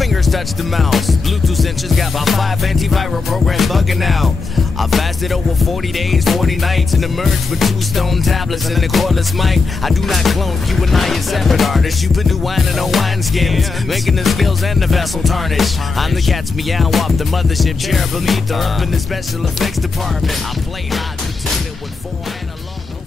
fingers touch the mouse. Bluetooth sensors got my five antiviral programs bugging out. I fasted over 40 days, 40 nights, and emerged with two stone tablets and a cordless mic. I do not clone you and I are separate artists. You put new wine in old wineskins, making the spills and the vessel tarnish. I'm the cat's meow off the mothership chair beneath her up in the special effects department. I play hot, pretend it with four analog,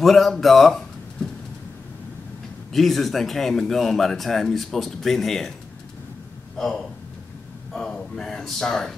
What up, dog? Jesus done came and gone by the time you're supposed to been here. Oh. Oh, man. Sorry.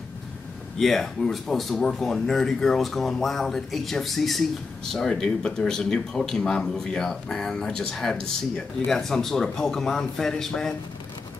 Yeah, we were supposed to work on Nerdy Girls Gone Wild at HFCC. Sorry, dude, but there's a new Pokemon movie out, man. I just had to see it. You got some sort of Pokemon fetish, man?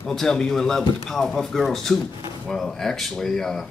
Don't tell me you in love with the Powerpuff Girls too. Well, actually, uh.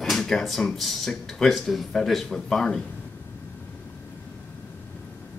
I got some sick, twisted fetish with Barney.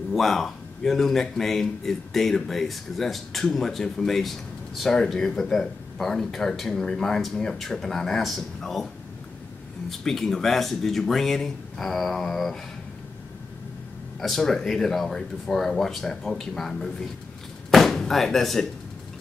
Wow, your new nickname is Database, because that's too much information. Sorry, dude, but that Barney cartoon reminds me of tripping on acid. Oh? And speaking of acid, did you bring any? Uh. I sort of ate it all right before I watched that Pokemon movie. Alright, that's it.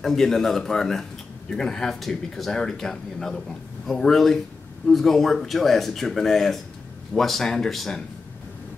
I'm getting another partner. You're gonna have to because I already got me another one. Oh, really? Who's gonna work with your acid tripping ass? Wes Anderson.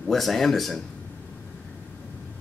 Wes Anderson.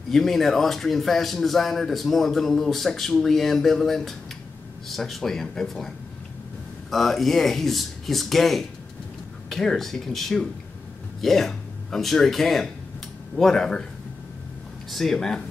You mean that Austrian fashion designer that's more than a little sexually ambivalent? Sexually ambivalent. Uh, yeah, he's he's gay. Who cares? He can shoot. Yeah, I'm sure he can. Whatever. See you, man.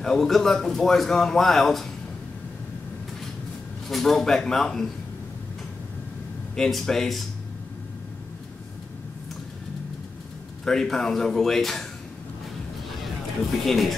Uh, well, good luck with Boys Gone Wild. From Brokeback Mountain. In space. 30 pounds overweight. With bikinis.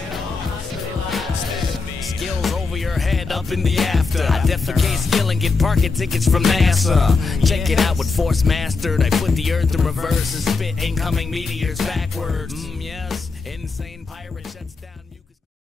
Skills over your head, up in the after. I defecate skill and get parking tickets from NASA. Check it out with Force Mastered. I put the earth in reverse and spit incoming meteors backwards. Mm, yes, insane pirate shuts down.